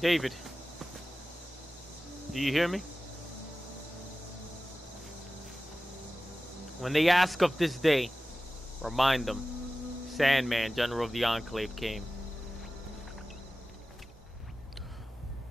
David, do you hear me? When they ask of this day, remind them Sandman, General of the Enclave, came.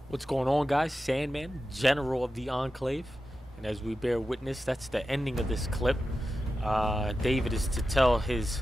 What's going on, guys? Sandman, General of the Enclave. And as we bear witness, that's the ending of this clip. Uh, David is to tell his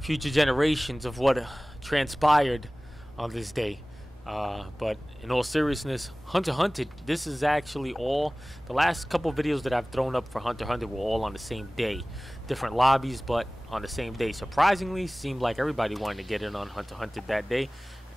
future generations of what transpired on this day. Uh, but in all seriousness, Hunter Hunted, this is actually all, the last couple videos that I've thrown up for Hunter Hunted were all on the same day. Different lobbies, but on the same day. Surprisingly, seemed like everybody wanted to get in on Hunter Hunted that day.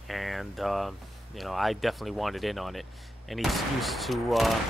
And, uh, you know, I definitely wanted in on it. Any excuse to uh,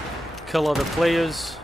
kill other players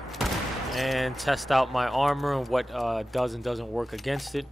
and test out my armor and what uh, does and doesn't work against it,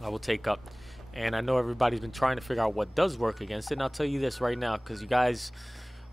I will take up. And I know everybody's been trying to figure out what does work against it. And I'll tell you this right now because you guys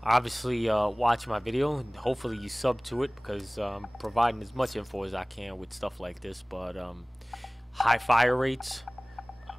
obviously uh, watch my video and hopefully you sub to it because I'm um, providing as much info as I can with stuff like this. But um, high fire rates,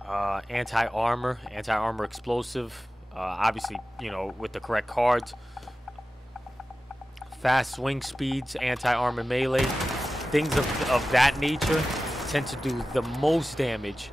uh, anti-armor, anti-armor explosive, uh, obviously, you know, with the correct cards. Fast swing speeds, anti-armor melee, things of, of that nature tend to do the most damage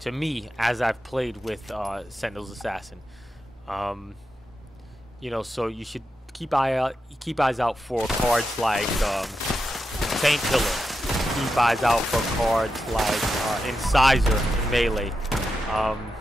to me as I've played with uh, Sentinel's Assassin. Um, you know, so you should keep eye out, keep eyes out for cards like um, Saint Killer. Keep eyes out for cards like uh, Incisor in Melee. Um,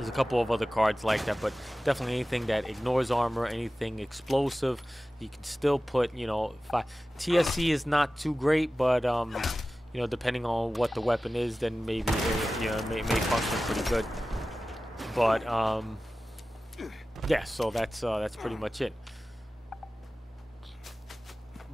there's a couple of other cards like that, but definitely anything that ignores armor, anything explosive, you can still put, you know, TSE is not too great, but um, you know, depending on what the weapon is, then maybe it, you know may, may function pretty good. But um, yeah, so that's uh, that's pretty much it.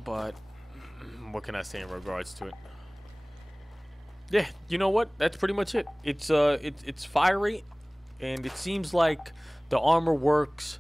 But what can I say in regards to it? Yeah, you know what? That's pretty much it. It's uh, it, it's fiery, and it seems like the armor works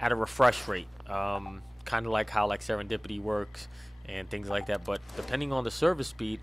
at a refresh rate. Um, kind of like how like serendipity works and things like that. But depending on the service speed,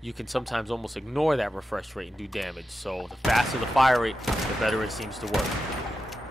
you can sometimes almost ignore that refresh rate and do damage. So the faster the fire rate, the better it seems to work.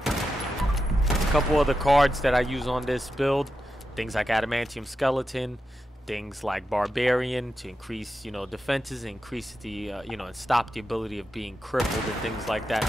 A couple other cards that I use on this build, things like Adamantium Skeleton, things like Barbarian to increase, you know, defenses, increase the, uh, you know, and stop the ability of being crippled and things like that,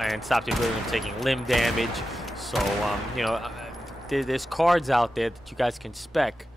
and stop the ability of taking limb damage. So, um, you know, uh, there's cards out there that you guys can spec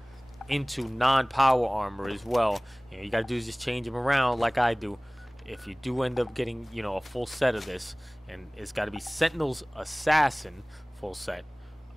into non-power armor as well. You, know, you got to do is just change them around like I do. If you do end up getting, you know, a full set of this, and it's got to be Sentinel's Assassin full set.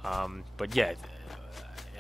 Um, but yeah,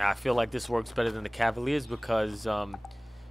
I feel like this works better than the Cavaliers because um,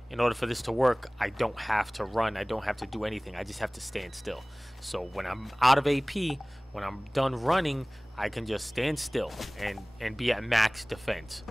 in order for this to work, I don't have to run. I don't have to do anything. I just have to stand still. So when I'm out of AP, when I'm done running, I can just stand still and, and be at max defense.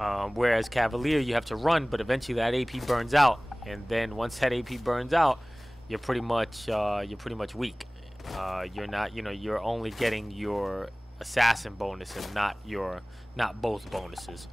Um, whereas Cavalier, you have to run, but eventually that AP burns out, and then once that AP burns out, you're pretty much uh, you're pretty much weak. Uh, you're not, you know, you're only getting your assassin bonus and not your not both bonuses.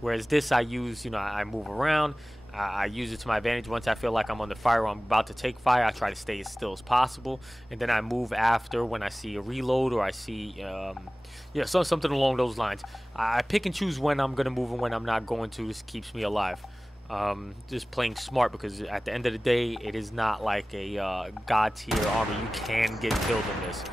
Whereas this, I use, you know, I move around. I, I, use it to my advantage. Once I feel like I'm on the fire, I'm about to take fire. I try to stay as still as possible, and then I move after when I see a reload or I see, um, yeah, so something along those lines. I, I pick and choose when I'm gonna move and when I'm not going to. This keeps me alive. Um, just playing smart because at the end of the day, it is not like a uh, god tier armor. You can get killed in this.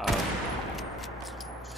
Um,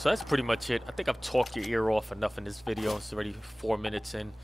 so that's pretty much it. I think I've talked your ear off enough in this video. It's already four minutes in.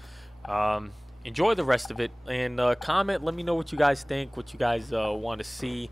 Um, enjoy the rest of it and uh, comment. Let me know what you guys think, what you guys uh, want to see.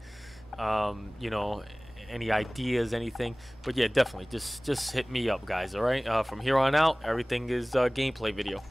Um, you know, any ideas, anything. But yeah, definitely just just hit me up, guys. All right. Uh, from here on out, everything is uh, gameplay video.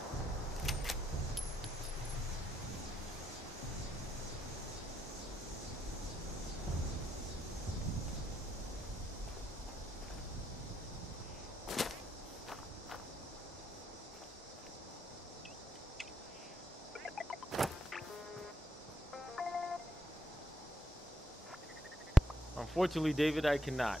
Unfortunately, David, I cannot.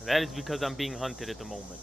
And that is because I'm being hunted at the moment.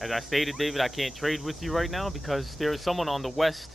As I stated, David, I can't trade with you right now because there is someone on the west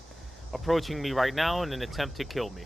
approaching me right now in an attempt to kill me.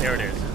There it is.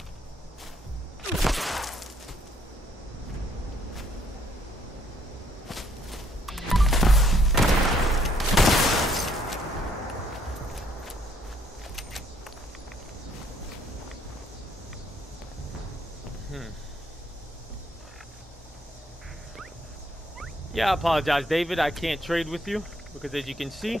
Yeah, I apologize, David. I can't trade with you because as you can see,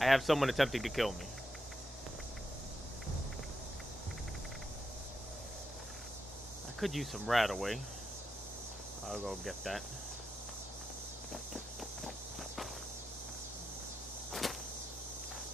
I have someone attempting to kill me. I could use some RadAway. I'll go get that.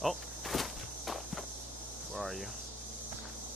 Oh. Where are you?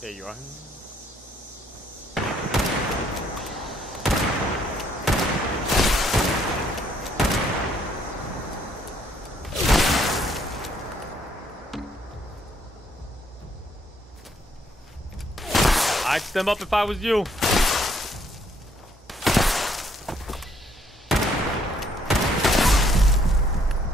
There you are. I'd stem up if I was you.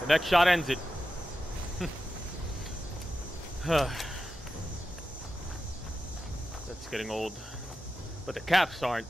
The next shot ends it. That's getting old. But the caps aren't.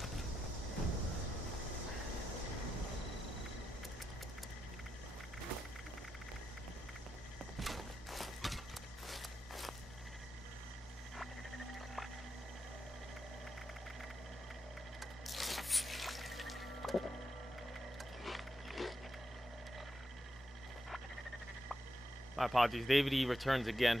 My apologies. David E. returns again.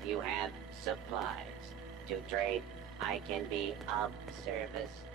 If you have supplies to trade, I can be of service.